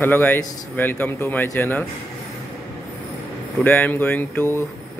hello guys. Welcome to my channel. Today i am going to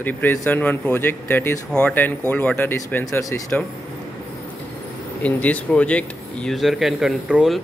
represent one project that is hot and cold water dispenser system. In this project user can control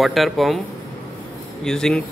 water pump using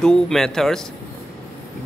two methods.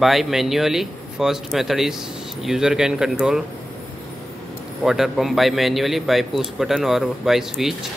By manually first method is user can control water pump by manually by push button or by switch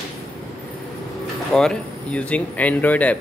or using android app.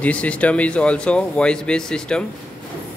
This system is also voice based system.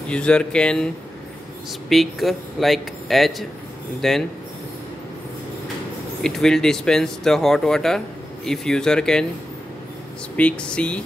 User can speak like h then it will dispense the hot water. If user can speak c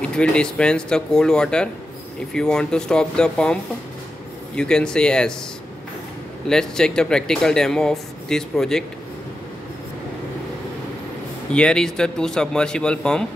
it will dispense the cold water. If you want to stop the pump you can say s let's check the practical demo of this project. Here is the two submersible pump.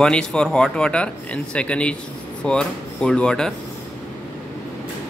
One is for hot water and second is for cold water.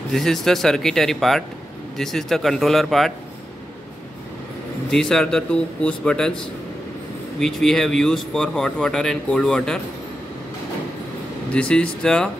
This is the circuitry part. This is the controller part. These are the two push buttons which we have used for hot water and cold water. This is the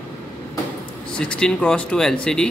16 cross 2 LCD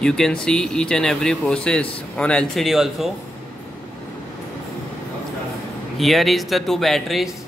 you can see each and every process on LCD also. Here is the two batteries.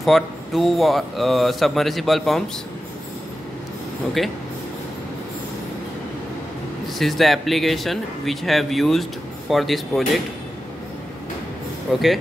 For two uh, submersible pumps. Okay. This is the application which I have used for this project. Okay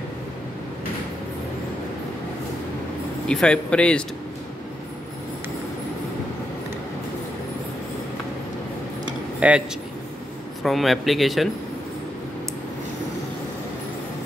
if I pressed H from application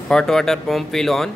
hot water pump will on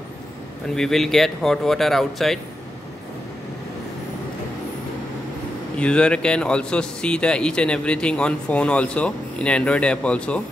and we will get hot water outside. User can also see the each and everything on phone also in android app also.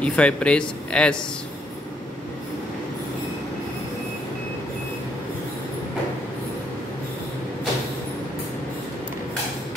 If I press S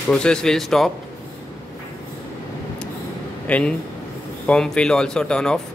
process will stop and pump will also turn off.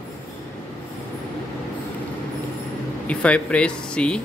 If I press C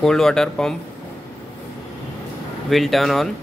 cold water pump will turn on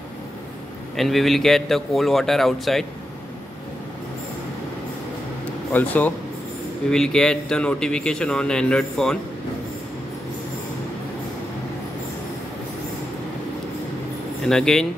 and we will get the cold water outside. Also we will get the notification on android phone. And again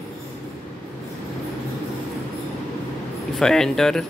if I enter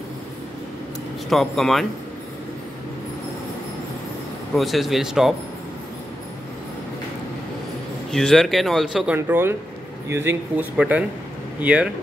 stop command process will stop. User can also control using push button here.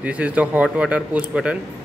This is the hot water push button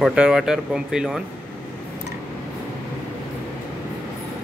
water water pump will on.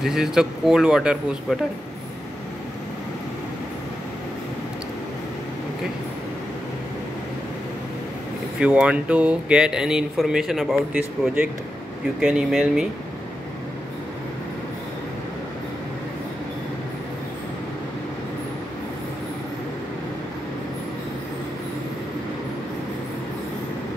This is the cold water hose button. Okay. If you want to get any information about this project you can email me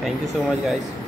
thank you so much guys